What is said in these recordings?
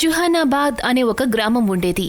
జుహానాబాద్ అనే ఒక గ్రామం ఉండేది.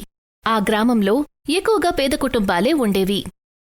ఆ గ్రామంలో ఎక్కువగా పేద కుటుంబాలే ఉండేవి.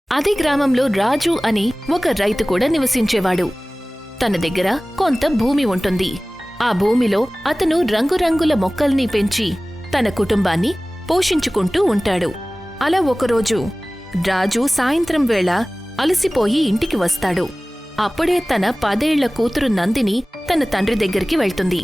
అదే గ్రామంలో రాజు అని ఒక రైతు కూడా నివసించేవాడు. తన దగ్గర కొంత భూమి ఉంటుంది. ఆ భూమిలో అతను రంగురంగుల మొక్కల్ని పెంచి తన కుటుంబాన్ని పోషించుకుంటూ ఉంటాడు. అలా ఒకరోజు రాజు సాయంత్రం వేళ అలసిపోయి ఇంటికి వస్తాడు. అప్పుడే తన పదేళ్ళ కూతురు నందిని తన తండ్రి దగ్గరికి వెళ్తుంది.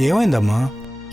ఏమైందమ్మా?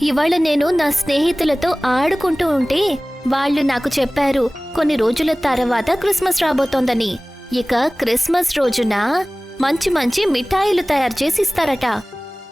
ఇవాళ నేను నా స్నేహితులతో ఆడుకుంటూ ఉంటే వాళ్ళు నాకు చెప్పారు కొన్ని రోజుల తర్వాత క్రిస్మస్ రాబోతోందని. ఇక క్రిస్మస్ రోజున మంచి మంచి మిఠాయిలు తయారు చేసి ఇస్తారట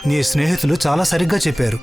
నీ స్నేహితులు చాలా సరిగ్గా చెప్పారు.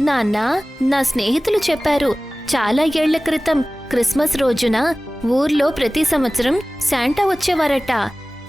నాన్న నా స్నేహితులు చెప్పారు చాలా ఏళ్ళ క్రితం క్రిస్మస్ రోజున ఊర్లో ప్రతి సంవత్సరం శాంటా వచ్చేవారట.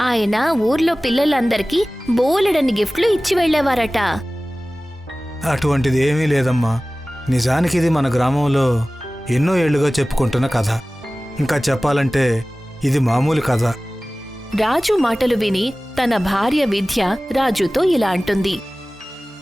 ఆయన ఊర్లో పిల్లలందరికీ బోలెడన్ని గిఫ్ట్లు ఇచ్చి వెళ్ళేవారట. అటువంటిది ఏమీ లేదమ్మా. నిజానికి ఇది మన గ్రామంలో ఎన్నో ఏళ్ళుగా చెప్పుకుంటున్న కథ. ఇంకా చెప్పాలంటే ఇది మామూలు కథ. రాజు మాటలు విని తన భార్య విద్య రాజుతో ఇలా అంటుంది.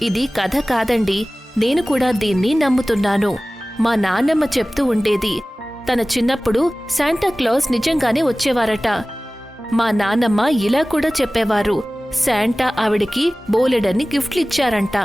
ఇది కథ కాదండి నేను కూడా దీన్ని నమ్ముతున్నాను. మా నాన్నమ్మ చెప్తూ ఉండేది తన చిన్నప్పుడు శాంటాక్లాస్ నిజంగానే వచ్చేవారట. మా నాన్నమ్మ ఇలా కూడా చెప్పేవారు శాంటా ఆవిడికి బోలెడన్ని గిఫ్ట్లిచ్చారంట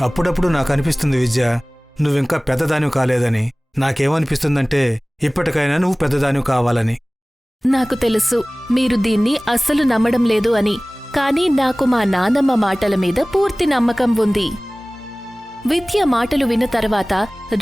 అప్పుడప్పుడు నాకు అనిపిస్తుంది విద్య. నువ్వింకా పెద్దదానివి కాలేదని. నాకేమనిపిస్తుందంటే ఇప్పటికైనా నువ్వు పెద్దదానివి కావాలని. నాకు తెలుసు మీరు దీన్ని అస్సలు నమ్మడం లేదు అని. కానీ నాకు మా నానమ్మ మాటల మీద పూర్తి నమ్మకం ఉంది. విద్య మాటలు విన్న తర్వాత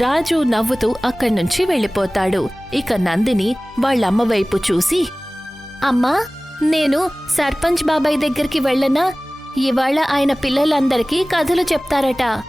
రాజు నవ్వుతూ అక్కడ్నుంచి వెళ్ళిపోతాడు. ఇక నందిని వాళ్ళమ్మ వైపు చూసి అమ్మా నేను సర్పంచ్ బాబాయ్ దగ్గరికి వెళ్ళనా? ఇవాళ ఆయన పిల్లలందరికీ కథలు చెప్తారట.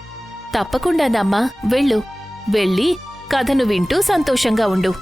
తప్పకుండానమ్మా వెళ్ళు. వెళ్ళి కథను వింటూ సంతోషంగా ఉండు.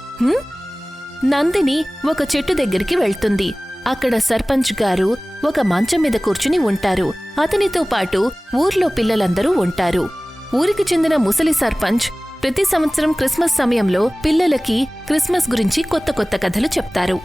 నందిని ఒక చెట్టు దగ్గరికి వెళ్తుంది. అక్కడ సర్పంచ్ గారు ఒక మంచం మీద కూర్చుని ఉంటారు. అతనితో పాటు ఊర్లో పిల్లలందరూ ఉంటారు. ఊరికి చెందిన ముసలి సర్పంచ్ ప్రతి సంవత్సరం క్రిస్మస్ సమయంలో పిల్లలకి క్రిస్మస్ గురించి కొత్త కొత్త కథలు చెప్తారు.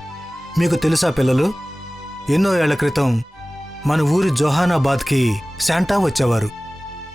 మీకు తెలుసా పిల్లలు? ఎన్నో ఏళ్ళ క్రితం మన ఊరి జోహానాబాద్కి శాంటా వచ్చేవారు.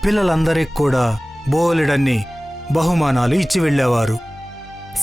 పిల్లలందరికీ కూడా బోలెడన్ని బహుమానాలు ఇచ్చి వెళ్ళేవారు.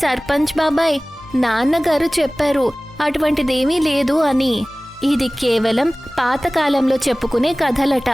సర్పంచ్ బాబాయ్ నాన్నగారు చెప్పారు అటువంటిదేమీ లేదు అని. ఇది కేవలం పాతకాలంలో చెప్పుకునే కథలట.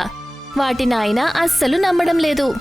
వాటిని ఆయన అస్సలు నమ్మడం లేదు.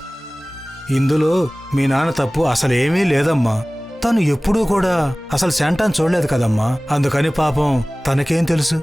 ఇందులో మీ నాన్న తప్పు అసలేమీ లేదమ్మా. తను ఎప్పుడూ కూడా అసలు శాంటాన్ చూడలేదు కదమ్మా. అందుకని పాపం తనకేం తెలుసు?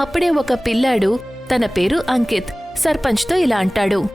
అప్పుడే ఒక పిల్లాడు తన పేరు అంకిత్. సర్పంచ్తో ఇలా అంటాడు.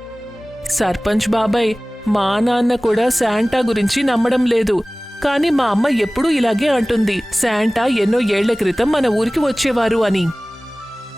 సర్పంచ్ బాబాయ్ మా నాన్న కూడా శాంటా గురించి నమ్మడం లేదు. కానీ మా అమ్మ ఎప్పుడూ ఇలాగే అంటుంది. శాంటా ఎన్నో ఏళ్ళ క్రితం మన ఊరికి వచ్చేవారు అని.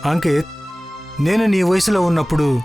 అంకిత్ నేను నీ వయసులో ఉన్నప్పుడు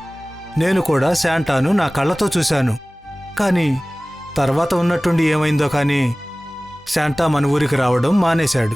నేను కూడా శాంటాను నా కళ్ళతో చూశాను. కానీ తర్వాత ఉన్నట్టుండి ఏమైందో కానీ శాంటా మన ఊరికి రావడం మానేశాడు.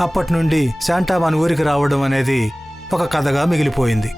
అప్పటి నుండి శాంటా మన ఊరికి రావడం అనేది ఒక కథగా మిగిలిపోయింది.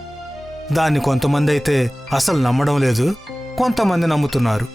దాన్ని కొంతమంది అయితే అసలు నమ్మడం లేదు కొంతమంది నమ్ముతున్నారు.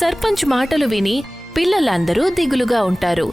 సర్పంచ్ మాటలు విని పిల్లలందరూ దిగులుగా ఉంటారు.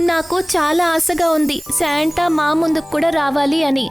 నాకు చాలా ఆశగా ఉంది శాంటా మా ముందుకు కూడా రావాలి అని.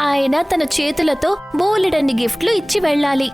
ఆయన తన చేతులతో బోలెడన్ని గిఫ్ట్లు ఇచ్చి వెళ్ళాలి.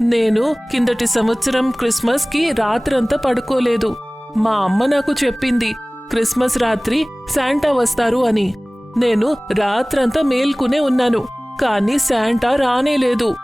నేను కిందటి సంవత్సరం క్రిస్మస్కి రాత్రంతా పడుకోలేదు. మా అమ్మ నాకు చెప్పింది క్రిస్మస్ రాత్రి శాంటా వస్తారు అని. నేను రాత్రంతా మేల్కునే ఉన్నాను కానీ శాంటా రానేలేదు.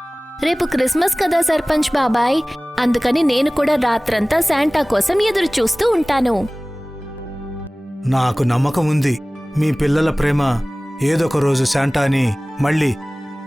రేపు క్రిస్మస్ కదా సర్పంచ్ బాబాయ్? అందుకని నేను కూడా రాత్రంతా శాంటా కోసం ఎదురు చూస్తూ ఉంటాను. నాకు నమ్మకం ఉంది. మీ పిల్లల ప్రేమ ఏదొక రోజు శాంటాని మళ్ళీ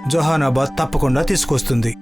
జోహానాబాద్ తప్పకుండా తీసుకొస్తుంది.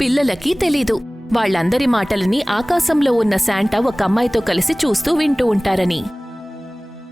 పిల్లలకి తెలీదు. వాళ్ళందరి మాటలని ఆకాశంలో ఉన్న శాంటా ఒక అమ్మాయితో కలిసి చూస్తూ వింటూ ఉంటారని.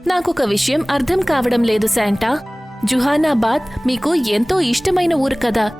నాకొక విషయం అర్థం కావడం లేదు శాంటా. జుహానాబాద్ మీకు ఎంతో ఇష్టమైన ఊరు కదా.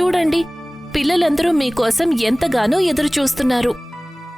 చూడండి పిల్లలందరూ మీకోసం ఎంతగానో ఎదురుచూస్తున్నారు.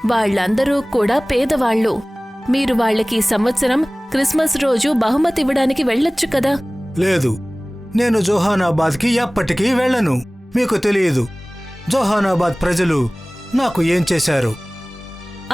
వాళ్ళందరూ కూడా పేదవాళ్ళు. మీరు వాళ్ళకి సంవత్సరం క్రిస్మస్ రోజు బహుమతి ఇవ్వడానికి వెళ్ళొచ్చు కదా. లేదు. నేను జోహానాబాద్కి ఎప్పటికీ వెళ్ళను. మీకు తెలియదు. జోహానాబాద్ ప్రజలు నాకు ఏం చేశారు?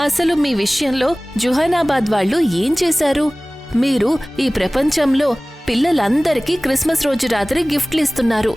అసలు మీ విషయంలో జుహానాబాద్ వాళ్ళు ఏం చేశారు? మీరు ఈ ప్రపంచంలో పిల్లలందరికీ క్రిస్మస్ రోజు రాత్రి గిఫ్ట్లు ఇస్తున్నారు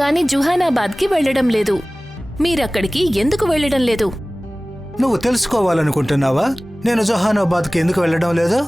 కానీ జుహానాబాద్కి వెళ్ళడం లేదు. మీరక్కడికి ఎందుకు వెళ్ళడం లేదు? నువ్వు తెలుసుకోవాలనుకుంటున్నావా? నేను జొహానాబాద్కి ఎందుకు వెళ్ళడం లేదో?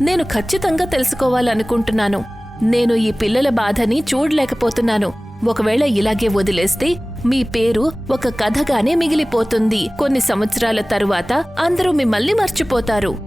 నేను ఖచ్చితంగా తెలుసుకోవాలనుకుంటున్నాను. నేను ఈ పిల్లల బాధని చూడలేకపోతున్నాను. ఒకవేళ ఇలాగే వదిలేస్తే మీ పేరు ఒక కథగానే మిగిలిపోతుంది. కొన్ని సంవత్సరాల తరువాత అందరూ మిమ్మల్ని మర్చిపోతారు.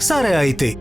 సరే అయితే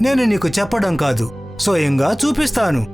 నేను నీకు చెప్పడం కాదు. స్వయంగా చూపిస్తాను.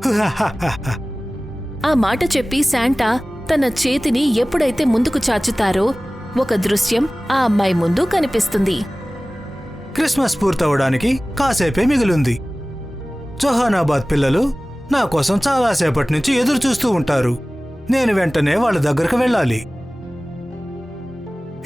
ఆ మాట చెప్పి శాంటా తన చేతిని ఎప్పుడైతే ముందుకు చాచుతారో ఒక దృశ్యం ఆ అమ్మాయి ముందు కనిపిస్తుంది. క్రిస్మస్ పూర్తవడానికి కాసేపే మిగిలింది. జొహానాబాద్ పిల్లలు నా కోసం చాలాసేపటి నుంచి ఎదురు చూస్తూ ఉంటారు. నేను వెంటనే వాళ్ళ దగ్గరకు వెళ్ళాలి.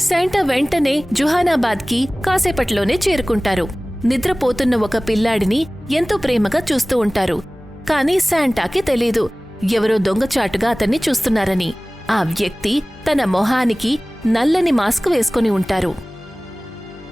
శాంటా వెంటనే జుహానాబాద్కి కాసేపట్లోనే చేరుకుంటారు. నిద్రపోతున్న ఒక పిల్లాడిని ఎంతో ప్రేమగా చూస్తూ ఉంటారు. కానీ శాంటాకి తెలీదు. ఎవరో దొంగచాటుగా అతన్ని చూస్తున్నారని. ఆ వ్యక్తి తన మొహానికి నల్లని మాస్క్ వేసుకొని ఉంటారు.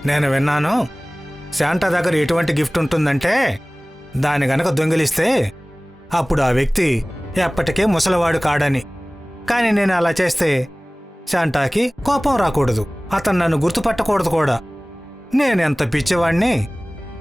నేను విన్నాను. శాంటా దగ్గర ఎటువంటి గిఫ్ట్ ఉంటుందంటే దాని గనక దొంగిలిస్తే అప్పుడు ఆ వ్యక్తి ఎప్పటికే ముసలివాడు కాడని. కానీ నేను అలా చేస్తే శాంటాకి కోపం రాకూడదు. అతను నన్ను గుర్తుపట్టకూడదు కూడా. నేనెంత పిచ్చివాణ్ణి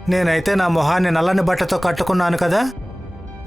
నేనైతే నా మొహాన్ని నల్లని బట్టతో కట్టుకున్నాను కదా.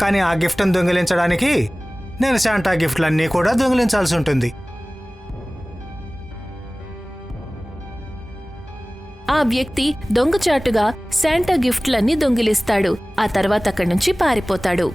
కానీ ఆ గిఫ్ట్ని దొంగిలించడానికి నేను శాంటా గిఫ్ట్లన్నీ కూడా దొంగిలించాల్సి ఉంటుంది. ఆ వ్యక్తి దొంగచాటుగా శాంటా గిఫ్ట్లన్నీ దొంగిలిస్తాడు. ఆ తర్వాత అక్కడి నుంచి పారిపోతాడు.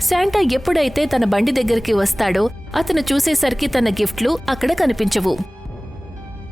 శాంటా ఎప్పుడైతే తన బండి దగ్గరికి వస్తాడో అతను చూసేసరికి తన గిఫ్ట్లు అక్కడ కనిపించవు.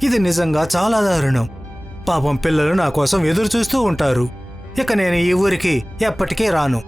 ఇది నిజంగా చాలా దారుణం. పాపం పిల్లలు నా కోసం ఎదురు చూస్తూ ఉంటారు. ఇక నేను ఈ ఊరికి ఎప్పటికీ రాను.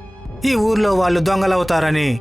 ఈ ఊర్లో వాళ్ళు దొంగలవుతారని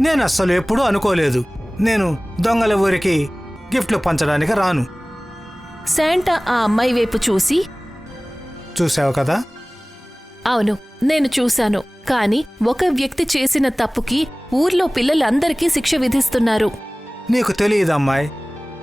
నేను అస్సలు ఎప్పుడూ అనుకోలేదు. నేను దొంగల ఊరికి గిఫ్ట్లు పంచడానికి రాను. శాంటా ఆ అమ్మాయి వైపు చూసి చూసావు కదా? అవును నేను చూశాను. కాని ఒక వ్యక్తి చేసిన తప్పుకి ఊర్లో పిల్లలందరికీ శిక్ష విధిస్తున్నారు. నీకు తెలియదు అమ్మాయి.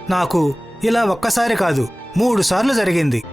నాకు ఇలా ఒక్కసారి కాదు మూడు సార్లు జరిగింది.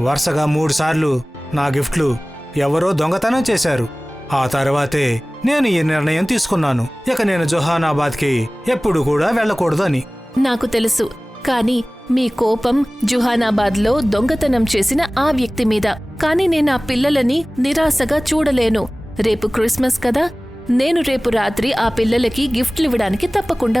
వరుసగా మూడు సార్లు నా గిఫ్ట్లు ఎవరో దొంగతనం చేశారు. ఆ తర్వాతే నేను ఈ నిర్ణయం తీసుకున్నాను. ఇక నేను జొహానాబాద్కి ఎప్పుడు కూడా వెళ్ళకూడదని. నాకు తెలుసు. కాని మీ కోపం జుహానాబాద్లో దొంగతనం చేసిన ఆ వ్యక్తి మీద. కాని నేను ఆ పిల్లలని నిరాశగా చూడలేను. రేపు క్రిస్మస్ కదా. నేను రేపు రాత్రి ఆ పిల్లలకి గిఫ్ట్లు ఇవ్వడానికి తప్పకుండా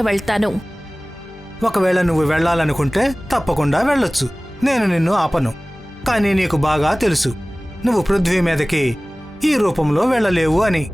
వెళ్తాను. ఒకవేళ నువ్వు వెళ్ళాలనుకుంటే తప్పకుండా వెళ్ళొచ్చు. నేను నిన్ను ఆపను. కానీ నీకు బాగా తెలుసు. నువ్వు పృథ్వీ మీదకి ఈ రూపంలో వెళ్ళలేవు అని.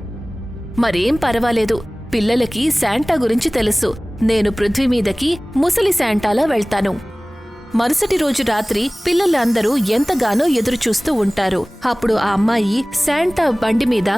మరేం పర్వాలేదు. పిల్లలకి శాంటా గురించి తెలుసు. నేను పృథ్వీ మీదకి ముసలి శాంటాలా వెళ్తాను. మరుసటి రోజు రాత్రి పిల్లలందరూ ఎంతగానో ఎదురుచూస్తూ ఉంటారు. అప్పుడు ఆ అమ్మాయి శాంటా బండి మీద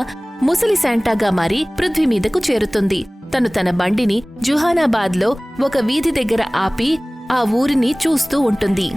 ముసలి శాంటాగా మారి పృథ్వీ మీదకు చేరుతుంది. తను తన బండిని జుహానాబాద్లో ఒక వీధి దగ్గర ఆపి ఆ ఊరిని చూస్తూ ఉంటుంది.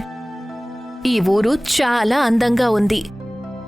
ఈ ఊరు చాలా అందంగా ఉంది.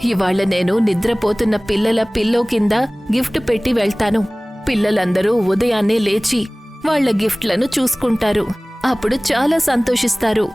ఇవాళ నేను నిద్రపోతున్న పిల్లల పిల్లో కింద గిఫ్ట్ పెట్టి వెళ్తాను. పిల్లలందరూ ఉదయాన్నే లేచి వాళ్ళ గిఫ్ట్లను చూసుకుంటారు. అప్పుడు చాలా సంతోషిస్తారు.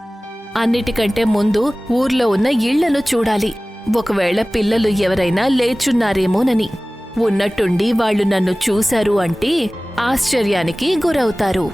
అన్నిటికంటే ముందు ఊర్లో ఉన్న ఇళ్ళను చూడాలి. ఒకవేళ పిల్లలు ఎవరైనా లేచున్నారేమోనని. ఉన్నట్టుండి వాళ్ళు నన్ను చూశారు అంటే ఆశ్చర్యానికి గురవుతారు.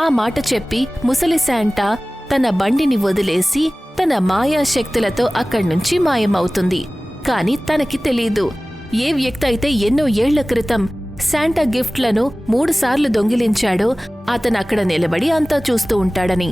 ఆ మాట చెప్పి ముసలి శాంటా తన బండిని వదిలేసి తన మాయా శక్తులతో అక్కడ్నుంచి మాయమవుతుంది. కాని తనకి తెలీదు. ఏ వ్యక్తి అయితే ఎన్నో ఏళ్ళ క్రితం శాంటా గిఫ్ట్లను మూడుసార్లు దొంగిలించాడో అతను అక్కడ నిలబడి అంతా చూస్తూ ఉంటాడని.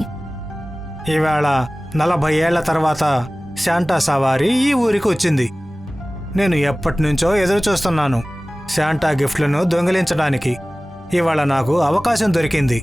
ఈవేళ నలభై ఏళ్ళ తర్వాత శాంటా సవారీ ఈ ఊరికి వచ్చింది. నేను ఎప్పటినుంచో ఎదురుచూస్తున్నాను ఎదురు చూస్తున్నాను శాంటా గిఫ్ట్లను దొంగిలించడానికి. ఇవాళ నాకు అవకాశం దొరికింది.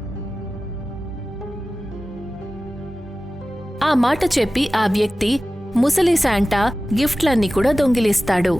మాట చెప్పి ఆ వ్యక్తి ముసలి శాంటా గిఫ్ట్లన్నీ కూడా దొంగిలిస్తాడు.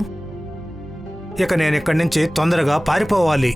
ఇక నేను ఇక్కడి నుంచి తొందరగా పారిపోవాలి.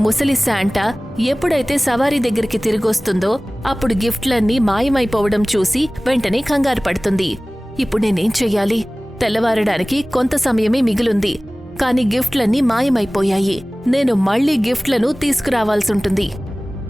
ముసలి శాంటా ఎప్పుడైతే సవారీ దగ్గరికి తిరిగొస్తుందో అప్పుడు గిఫ్ట్లన్నీ మాయమైపోవడం చూసి వెంటనే కంగారు పడుతుంది. ఇప్పుడు నేనేం చెయ్యాలి? తెల్లవారడానికి కొంత సమయమే మిగిలుంది. కాని గిఫ్ట్లన్నీ మాయమైపోయాయి. నేను మళ్ళీ గిఫ్ట్లను తీసుకురావాల్సుంటుంది.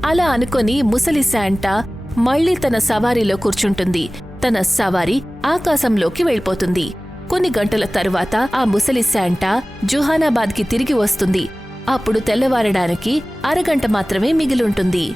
అలా అనుకొని ముసలి శాంటా మళ్ళీ తన సవారీలో కూర్చుంటుంది. తన సవారీ ఆకాశంలోకి వెళ్ళిపోతుంది. కొన్ని గంటల తరువాత ఆ ముసలి శాంటా జుహానాబాద్కి తిరిగి వస్తుంది. అప్పుడు తెల్లవారడానికి అరగంట మాత్రమే మిగిలుంటుంది.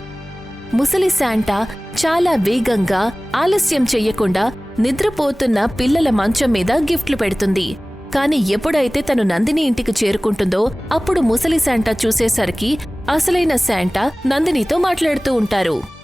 ముసలి శాంటా చాలా వేగంగా ఆలస్యం చెయ్యకుండా నిద్రపోతున్న పిల్లల మంచం మీద గిఫ్ట్లు పెడుతుంది. కాని ఎప్పుడైతే తను నందిని ఇంటికి చేరుకుంటుందో అప్పుడు ముసలి శాంటా చూసేసరికి అసలైన శాంటా నందినితో మాట్లాడుతూ ఉంటారు.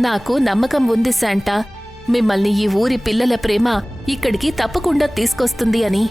నాకు నమ్మకం ఉంది శాంటా. మిమ్మల్ని ఈ ఊరి పిల్లల ప్రేమ ఇక్కడికి తప్పకుండా తీసుకొస్తుంది అని.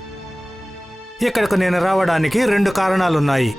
ఇక్కడకు నేను రావడానికి రెండు కారణాలున్నాయి.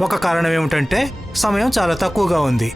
ఒక కారణం ఏమిటంటే సమయం చాలా తక్కువగా ఉంది.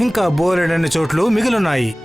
ఇంకా బోలెడన్ని చోట్లు మిగిలున్నాయి.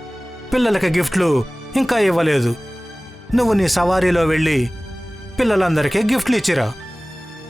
పిల్లలకి గిఫ్ట్లు ఇంకా ఇవ్వలేదు. నువ్వు నీ సవారీలో వెళ్ళి పిల్లలందరికీ గిఫ్ట్లు ఇచ్చిరా.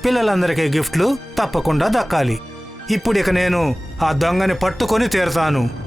పిల్లలందరికీ గిఫ్ట్లు తప్పకుండా దక్కాలి. ఇప్పుడిక నేను ఆ దొంగని పట్టుకొని తీరతాను.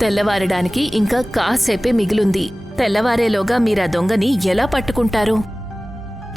తెల్లవారడానికి ఇంకా కాసేపే మిగిలుంది. తెల్లవారేలోగా మీరా దొంగని ఎలా పట్టుకుంటారు?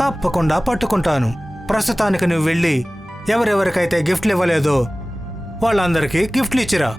తప్పకుండా పట్టుకుంటాను. ప్రస్తుతానికి నువ్వు వెళ్ళి ఎవరెవరికైతే గిఫ్ట్లు ఇవ్వలేదో వాళ్ళందరికీ గిఫ్ట్లు ఇచ్చిరా.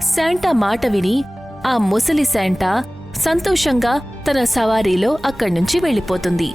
శాంటా మాట విని ఆ ముసలి శాంటా సంతోషంగా తన సవారీలో అక్కడ్నుంచి వెళ్ళిపోతుంది.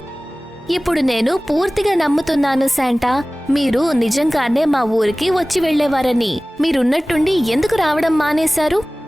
ఇప్పుడు నేను పూర్తిగా నమ్ముతున్నాను శాంటా. మీరు నిజంగానే మా ఊరికి వచ్చి వెళ్ళేవారని. మీరున్నట్టుండి ఎందుకు రావడం మానేశారు?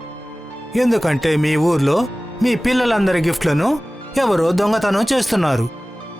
ఎందుకంటే మీ ఊర్లో మీ పిల్లలందరి గిఫ్ట్లను ఎవరో దొంగతనం చేస్తున్నారు.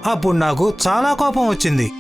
అప్పుడు నాకు చాలా కోపం వచ్చింది.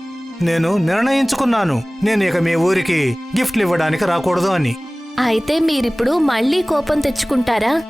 నేను నిర్ణయించుకున్నాను. నేను ఇక మీ ఊరికి గిఫ్ట్లు ఇవ్వడానికి రాకూడదు అని. అయితే మీరిప్పుడు మళ్ళీ కోపం తెచ్చుకుంటారా?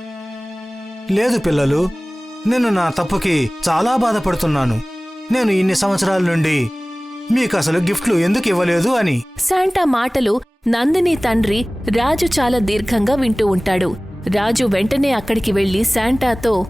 లేదు పిల్లలు నేను నా తప్పుకి చాలా బాధపడుతున్నాను. నేను ఇన్ని సంవత్సరాల నుండి మీకు అసలు గిఫ్ట్లు ఎందుకు ఇవ్వలేదు అని. శాంటా మాటలు నందిని తండ్రి రాజు చాలా దీర్ఘంగా వింటూ ఉంటాడు. రాజు వెంటనే అక్కడికి వెళ్ళి శాంటాతో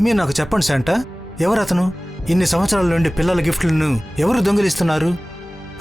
మీరు నాకు చెప్పండి శాంటా ఎవరతను? ఇన్ని సంవత్సరాల నుండి పిల్లల గిఫ్ట్లను ఎవరు దొంగిలిస్తున్నారు?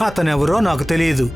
అతనెవరో నాకు తెలియదు.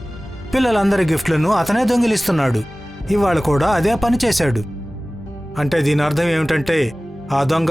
పిల్లలందరి గిఫ్ట్లను అతనే దొంగిలిస్తున్నాడు. ఇవాళ కూడా అదే పని చేశాడు. అంటే దీని అర్థం ఏమిటంటే ఆ దొంగ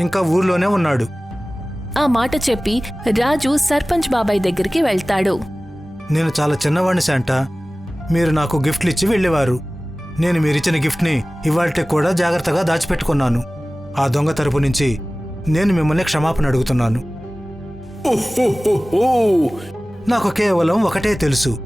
ఇంకా ఊర్లోనే ఉన్నాడు. ఆ మాట చెప్పి రాజు సర్పంచ్ బాబాయ్ దగ్గరికి వెళ్తాడు. నేను చాలా చిన్నవాడిని శాంటా. మీరు నాకు గిఫ్ట్లు ఇచ్చి వెళ్ళేవారు. నేను మీరిచ్చిన గిఫ్ట్ని ఇవాళకి కూడా జాగ్రత్తగా దాచిపెట్టుకున్నాను. ఆ దొంగ తరపు నుంచి నేను మిమ్మల్ని క్షమాపణ అడుగుతున్నాను. నాకు కేవలం ఒకటే తెలుసు.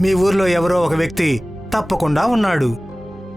మీ ఊర్లో ఎవరో ఒక వ్యక్తి తప్పకుండా ఉన్నాడు.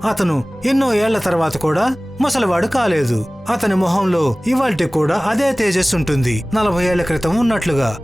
అతను ఎన్నో ఏళ్ళ తర్వాత కూడా ముసలివాడు కాలేదు. అతని మొహంలో ఇవాల్టి కూడా అదే తేజస్సు ఉంటుంది. నలభై ఏళ్ళ క్రితం ఉన్నట్లుగా.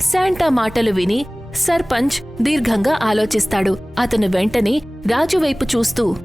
శాంటా మాటలు విని సర్పంచ్ దీర్ఘంగా ఆలోచిస్తాడు. అతను వెంటనే రాజు వైపు చూస్తూ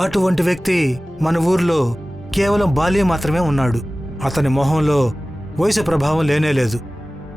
అటువంటి వ్యక్తి మన ఊర్లో కేవలం బాల్యం మాత్రమే ఉన్నాడు. అతని మొహంలో వయసు ప్రభావం లేనేలేదు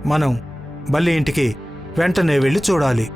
మనం బల్లి ఇంటికి వెంటనే వెళ్ళి చూడాలి.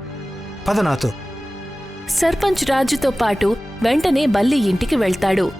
పద నాతో. సర్పంచ్ రాజుతో పాటు వెంటనే బల్లి ఇంటికి వెళ్తాడు.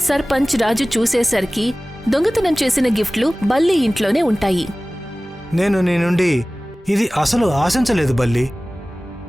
సర్పంచ్ రాజు చూసేసరికి దొంగతనం చేసిన గిఫ్ట్లు బల్లి ఇంట్లోనే ఉంటాయి. నేను నీ నుండి ఇది అసలు ఆశించలేదు బల్లి.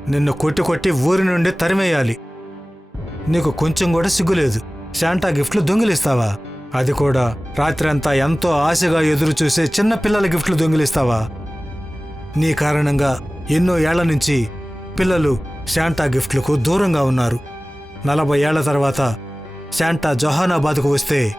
నిన్ను కొట్టి కొట్టి ఊరి నుండి తరిమేయాలి. నీకు కొంచెం కూడా సిగ్గులేదు. శాంటా గిఫ్ట్లు దొంగిలిస్తావా? అది కూడా రాత్రంతా ఎంతో ఆశగా ఎదురు చూసే చిన్న పిల్లల గిఫ్ట్లు దొంగిలిస్తావా? నీ కారణంగా ఎన్నో ఏళ్ళ నుంచి పిల్లలు శాంటా గిఫ్ట్లకు దూరంగా ఉన్నారు. నలభై ఏళ్ళ తర్వాత శాంటా జొహానాబాద్కు వస్తే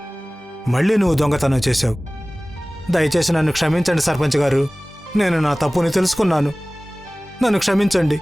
మళ్ళీ నువ్వు దొంగతనం చేశావు. దయచేసి నన్ను క్షమించండి సర్పంచ్ గారు. నేను నా తప్పుని తెలుసుకున్నాను. నన్ను క్షమించండి.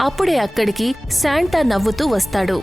అప్పుడే అక్కడికి శాంటా నవ్వుతూ వస్తాడు.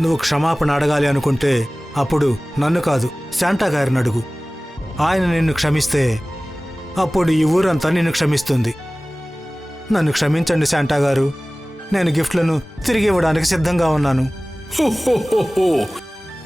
నువ్వు క్షమాపణ అడగాలి అనుకుంటే అప్పుడు నన్ను కాదు శాంటా గారిని అడుగు. ఆయన నిన్ను క్షమిస్తే అప్పుడు ఈ ఊరంతా నిన్ను క్షమిస్తుంది. నన్ను క్షమించండి శాంటా గారు. నేను గిఫ్ట్లను తిరిగి ఇవ్వడానికి సిద్ధంగా ఉన్నాను.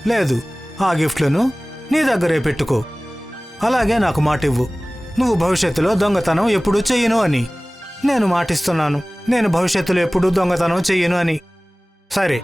లేదు ఆ గిఫ్ట్లను నీ దగ్గరే పెట్టుకో. అలాగే నాకు మాట ఇవ్వు నువ్వు భవిష్యత్తులో దొంగతనం ఎప్పుడూ చెయ్యను అని. నేను మాటిస్తున్నాను నేను భవిష్యత్తులో ఎప్పుడూ దొంగతనం చెయ్యను అని. సరే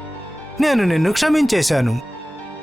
నేను నిన్ను క్షమించేశాను.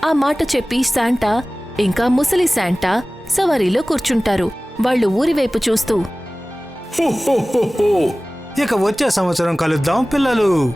ఆ మాట చెప్పి శాంటా ఇంకా ముసలి శాంటా సవారీలో కూర్చుంటారు. వాళ్ళు ఊరివైపు చూస్తూ ఇక వచ్చే సంవత్సరం కలుద్దాం పిల్లలు.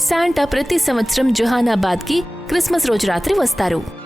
శాంటా ప్రతి సంవత్సరం జొహానాబాద్కి క్రిస్మస్ రోజు రాత్రి వస్తారు.